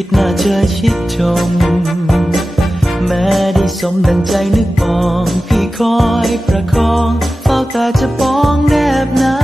ผิดน่าเจอชิดชม แม้ได้สมดังใจนึกปอง พี่คอยประคองเฝ้าต่จะป้องแนบนา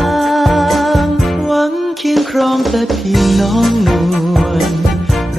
งหวังเคียงครองแต่เพียงน้องนวล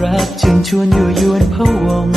รักจึงชวนอยู่ยวนพะวง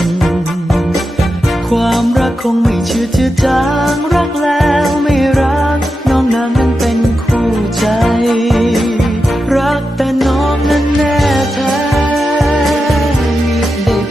ความรักคงไม่เชื่อจืดจาง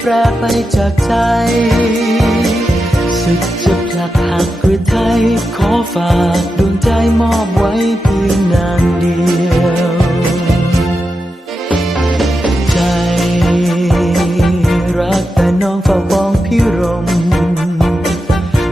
รไปจากใจ สุดจะผลักหักหรือไทย ขอฝากดวงใจมอบไว้เพียงนางเดียวใจรักแต่น้องเฝ้าปองพิรม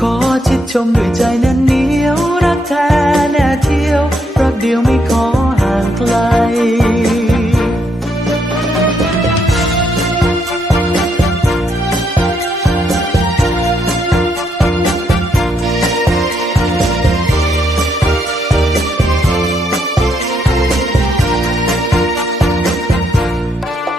ขอชิดชมด้วยใจนั้น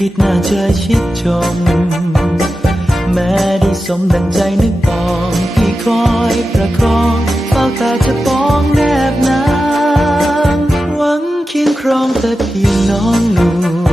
กจวนพิษน่าเชยชิดชม แม้ได้สมดังใจนึกปองพี่คอยประคองเฝ้าแต่จะปองแนบนางหวังเคียงครองแต่เพียงน้องน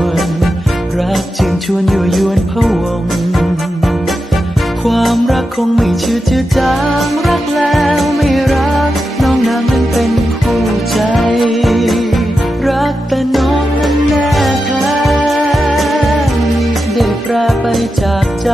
วลรักจึงชวนยู่วยวนพะวง ความรักคงไม่ชื่อจืดจางรัก จากใจ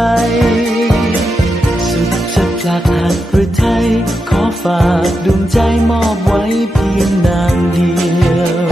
สุดจะผลักหักหรือไทย ขอฝากดวงใจมอบไว้เพียงนางเดียว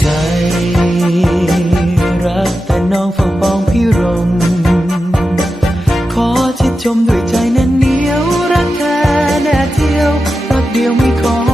ใจรักแต่น้องเฝ้าปองพี่รม ขอชิดชมด้วยใจนั้นเหนียว รักแท้แน่เที่ยว รักเดียวไม่ขอ